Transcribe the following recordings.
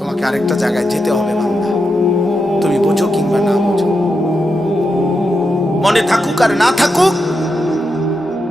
তোমাকে আরেকটা জায়গায় যেতে হবে বান্দা। তুমি বোঝো কিংবা না বোঝো। মনে থাকুক আর না থাকুক,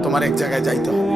তোমার এক জায়গায় যাইতে হবে।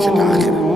সেটা আখেরাত।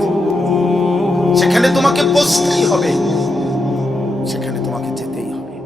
সেখানে তোমাকে বসতেই হবে। সেখানে তোমাকে যেতেই হবে।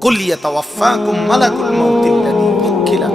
কুলিয়া তাওয়াফাকুম মালাকুল মাউতিল্লাযী উক্কিলা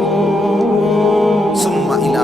সুম্মা ইলা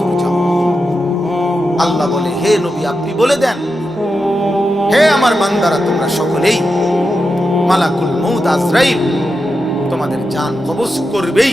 তুরজাউন। আল্লাহ বলে, হে নবী, আপনি বলে দেন হে আমার বান্দারা, তোমরা সকলেই মালাকুল মৌত আজরাইল, তোমাদের জান কবজ করবেই,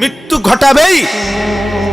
মৃত্যু ঘটাবেই,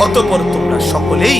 অতপর তোমরা সকলেই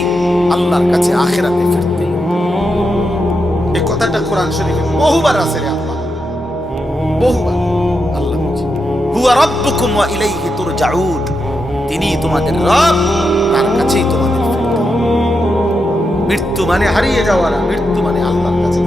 আল্লাহর কাছে আখেরাতে ফিরতে এই কথাটা কোরআন শরীফে বহুবার আছে রে আল্লাহ। বহুবার আল্লাহ হুয়া রাব্বুকুম ওয়া ইলাইহি তুরজাউন। তিনি তোমাদের রব, তার কাছেই তোমাদের মৃত্যু মানে হারিয়ে যাওয়া মৃত্যু মানে আল্লাহর কাছে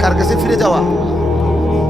কার কাছে ফিরে যাওয়া?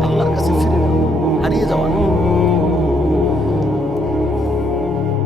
আল্লাহর কাছে ফিরে হারিয়ে যাওয়া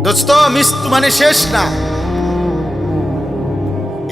দোস্ত মৃত্যু মানে শেষ না।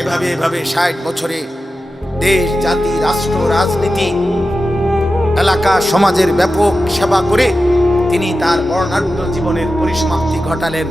এভাবে এভাবে ষাট বছরে দেশ, জাতি, রাষ্ট্র, রাজনীতি, এলাকা, সমাজের ব্যাপক সেবা করে তিনি তার বর্ণাঢ্য জীবনের পরিসমাপ্তি ঘটালেন।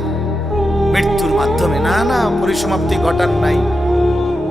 মৃত্যুর মাধ্যমে। না না, পরিসমাপ্তি ঘটান নাই।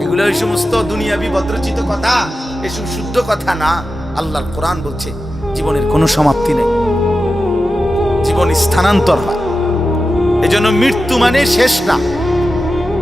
এগুলো ওই সমস্ত দুনিয়াবি ভদ্রচিত কথা। এসব শুদ্ধ কথা না, আল্লাহর কোরআন বলছে, জীবনের কোনো সমাপ্তি নেই। জীবন স্থানান্তর হয়। এজন্য মৃত্যু মানে শেষ না।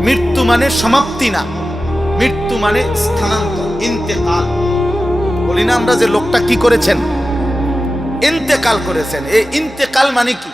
মৃত্যু মানে সমাপ্তি না। মৃত্যু মানে স্থানান্তর, ইন্তেকাল। বলি না আমরা যে লোকটা কি করেছেন? ইন্তেকাল করেছেন। এই ইন্তেকাল মানে কি?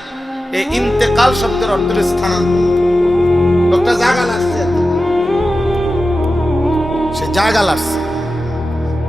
এই ইন্তেকাল শব্দের অর্থ স্থানান্তর। লোকটা জাগা লাগছে সে জাগা লাগছে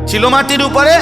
ছিল মাটির উপরে,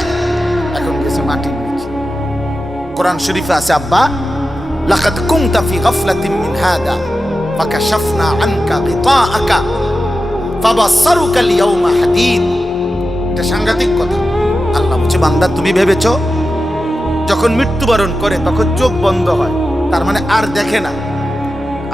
এখন গেছে মাটির নিচে। কোরআন শরীফে আছে, আব্বা, লাকাদ কুনতা ফি গাফলাতিন মিন হাদা, ফাকাশাফনা আনকা গিতাআকা, ফাবাসারুকা আল-ইয়াওমা হাদীদ। এটা সাংঘাতিক কথা। আল্লাহ বলছে, বান্দা, তুমি ভেবেছো, যখন মৃত্যুবরণ করে, তখন চোখ বন্ধ হয়। তার মানে আর দেখে না।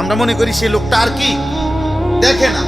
আমরা মনে করি সেই লোকটা আর কি? দেখে না।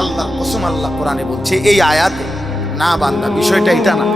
আল্লাহ, কসম আল্লাহ কোরআনে বলছে, এই আয়াতে না বান্দা, বিষয়টা এটা না।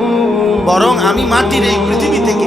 বরং আমি মাটির এই পৃথিবী থেকে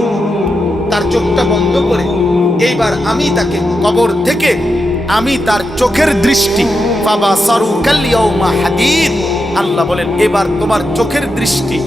তার চোখটা বন্ধ করে এইবার আমি তাকে কবর থেকে, আমি তার চোখের দৃষ্টি বাবা সারু কালিয়াউমা হাদিদ। আল্লাহ বলেন, এবার তোমার চোখের দৃষ্টি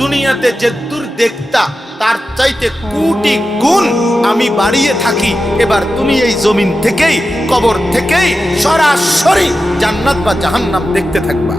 দুনিয়াতে যে দূর দেখতা তার চাইতে কোটি গুণ আমি বাড়িয়ে থাকি, এবার তুমি এই জমিন থেকেই, কবর থেকেই সরাসরি জান্নাত বা জাহান্নাম দেখতে থাকবা।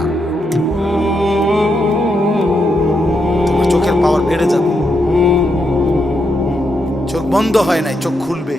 বেড়ে যাবে। চোখ বন্ধ হয় নাই, চোখ খুলবে।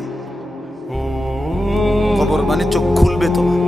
কবর মানে চোখ খুলবে তোমার।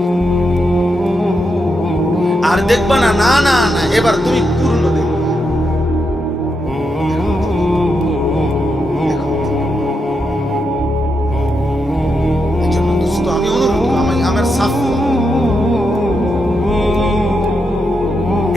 আর দেখবা না না না না, এবার তুমি পূর্ণ দেখবে।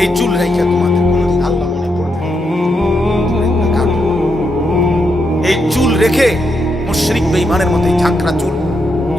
এই চুল রেখে তোমাদের মুশরিক মতো এই ঝাঁকড়া চুল,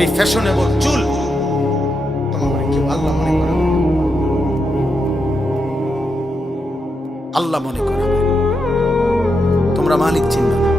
এই ফ্যাশনেবল চুল। তোমার মনে। আল্লাহ মনে করাবে তোমরা মালিক চিনবে না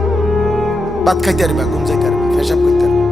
ভাত খাইতে পারবা ঘুম যাইতে পারবা ফেসাব করতে পারবা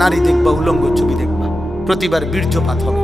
নারী দেখবা, উলঙ্গ ছবি দেখবা। প্রতিবার বীর্যপাত হবে।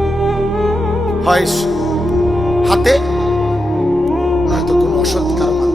হয় হাতে, নয়তো কোনো অসৎ কারও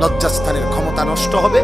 লজ্জাস্থানের ক্ষমতা নষ্ট হবে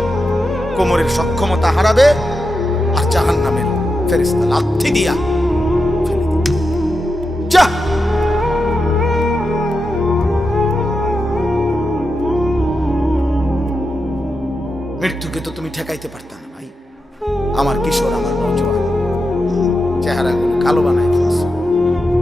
কোমরের সক্ষমতা হারাবে আর জাহান নামের ফেরিস্তা লাথি দিয়া। যা মৃত্যুকে তো তুমি ঠেকাইতে পারতা না ভাই। আমার কিশোর আমার নজওয়ান। চেহারাগুলো কালো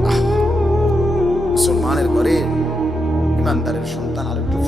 আহ, মুসলমানের ঘরে ইমানদারের সন্তান আর একটু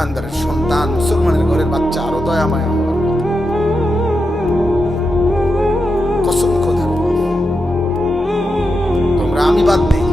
ইমানদারের সন্তান, মুসলমানের ঘরের বাচ্চা, আরও দয়াময় হওয়ার কসম খোদার তোমরা আমি বাদ দিই,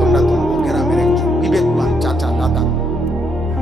তোমরা তোমরা গ্রামের একজন বিবেকবান চাচা, দাদা।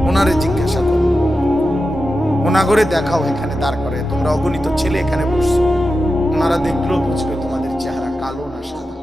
ওনারে জিজ্ঞাসা করো। ওনা করে দেখাও এখানে দাঁড় করে। তোমরা অগণিত ছেলে এখানে বসছো। ওনারা দেখলেও বুঝবে তোমাদের চেহারা কালো না সাদা।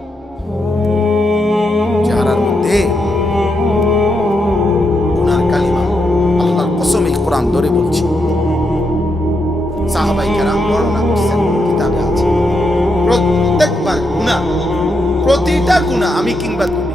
গুণা, আমি কিংবা তুমি।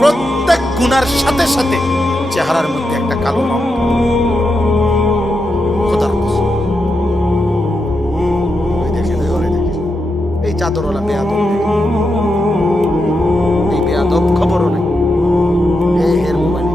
প্রত্যেক গুনার সাথে সাথে চেহারার মধ্যে একটা কালো রং। খোদার এই চাদরওয়ালা বেয়াদব এই বেয়াদব খবরও নাই। এই এর মোবাইলে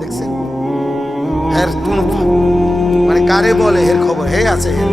দেখছেন? এর মানে কারে বলে এর খবর? হে আছে এর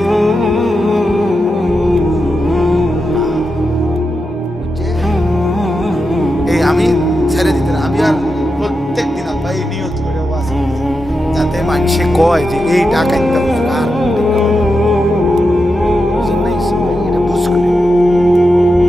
মানুষে কয় যে এই ডাকাইতে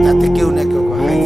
আর কেউ না কেউ আমার।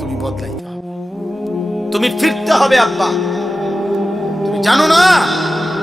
তুমি তুমি তুমি ফিরতে হবে, আব্বা। তুমি জানো না?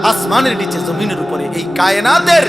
আসমানের নিচে, জমিনের উপরে, এই কায়নাতের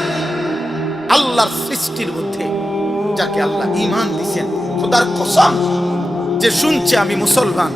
আল্লাহর সৃষ্টির মধ্যে যাকে আল্লাহ ইমান দিছেন। খোদার কসম, যে শুনছে আমি মুসলমান,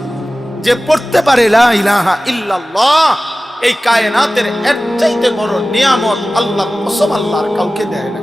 যে পড়তে পারে লা ইলাহা ইল্লাল্লাহ, এই কায়নাতের এর চাইতে বড় নিয়ামত আল্লাহ কসম আল্লাহর কাউকে দেয় না।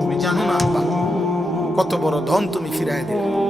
তুমি জানো না, আব্বা, কত বড় ধন তুমি ফিরায় দিলে।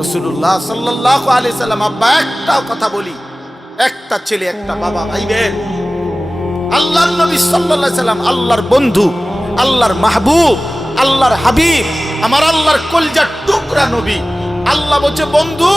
রসুল্লাহ সাল্লাহ আলি সাল্লাম, আব্বা, একটাও কথা বলি। একটা ছেলে, একটা বাবা ভাইবেন আল্লাহর নবী সাল্লাল্লাহু সাল্লাম আল্লাহর বন্ধু, আল্লাহর মাহবুব, আল্লাহর হাবিব, আমার আল্লাহর কলজার টুকরা নবী। আল্লাহ বলছে, বন্ধু,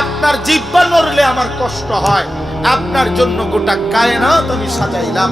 আপনার জিব্বা নড়লে আমার কষ্ট হয়। আপনার জন্য গোটা কায়নাত আমি সাজাইলাম।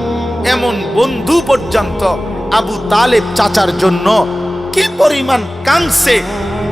এমন বন্ধু পর্যন্ত আবু তালেব চাচার জন্য কি পরিমাণ কাংসে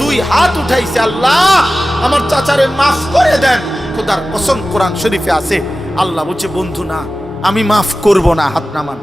দুই হাত উঠাইছে আল্লাহ। আমার চাচারে মাফ করে দেন। খোদার কসম কোরআন শরীফে আছে। আল্লাহ বলছে, বন্ধু না, আমি মাফ করব না হাত নামান।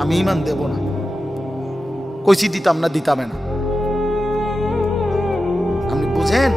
আমি ইমান দেব না। কইছি দিতাম না, দিতামে না। আপনি বুঝেন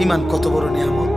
ইমান কত বড় নিয়ামত?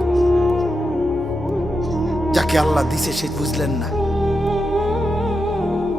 যাকে আল্লাহ দিছে সে বুঝলেন না।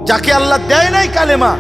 যাকে আল্লাহ দেয় নাই কালেমা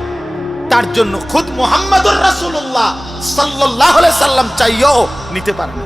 তার জন্য খুদ মোহাম্মদুর রাসূলুল্লাহ সাল্লাল্লাহু আলাইহি সাল্লাম চাইও নিতে পারে না।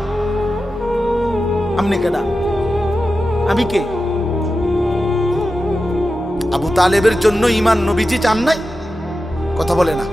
আপনি কেডা? আমি কে? আবু তালেবের জন্য ইমান নবীজি চান নাই? কথা বলে না।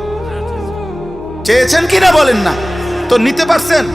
চেয়েছেন কি না বলেন না? তো নিতে পারছেন?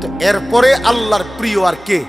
তো এরপরে আল্লাহর প্রিয় আর কে?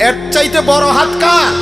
এর চাইতে বড় হাত কার?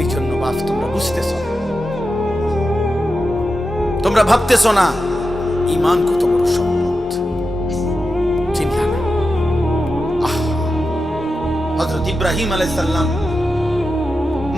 এই জন্য বাপ, তোমরা বুঝতেছ? তোমরা ভাবতেছ না ইমান কত বড় সম্পদ। চিন্তা না হজরত ইব্রাহিম আলাইসাল্লাম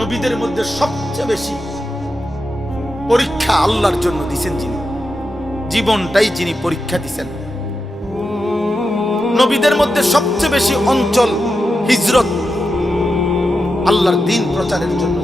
নবীদের মধ্যে সবচেয়ে বেশি পরীক্ষা আল্লাহর জন্য দিছেন যিনি। জীবনটাই যিনি পরীক্ষা দিছেন। নবীদের মধ্যে সবচেয়ে বেশি অঞ্চল হিজরত আল্লাহর দিন প্রচারের জন্য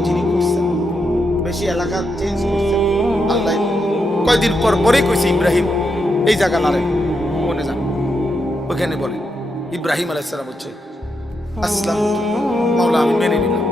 বেশি এলাকা চেঞ্জ করছেন আল্লাহ কয়দিন পর পরে কইছে ইব্রাহিম, এই জায়গা লারেন মনে যান ওখানে বলে, ইব্রাহিম আলাইসালাম হচ্ছে, আসলাম মাওলা আমি মেনে নিলাম।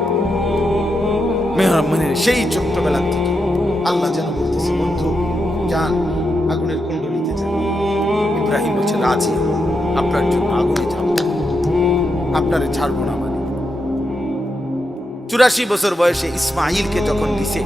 মানে সেই ছোট্টবেলা থেকে আল্লাহ যেন বলতেছে, বন্ধু, যান, আগুনের কুণ্ডলিতে যান। ইব্রাহিম বলছে, রাজি, আপনার জন্য আগুনে যাব। আপনারে ছাড়বো না মানে। চুরাশি বছর বয়সে ইসমাইলকে যখন দিছে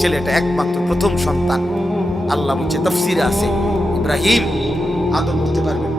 ছেলেটা একমাত্র প্রথম সন্তান। আল্লাহ বলছে, তফসিরে আছে। ইব্রাহিম আদর করতে পারবেন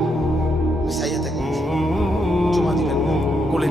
কোলে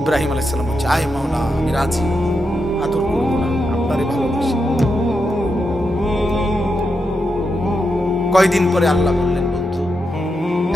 ইব্রাহিম আলাইসালাম আয় মাওলা, আমি রাজি। আদর না, আপনারে ভালোবাসি। কয়দিন পরে আল্লাহ বললেন, বন্ধু,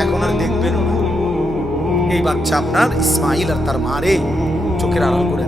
এখন আর দেখবেন না। এই বাচ্চা আপনার ইসমাইল আর তার মারে চোখের আড়াল করে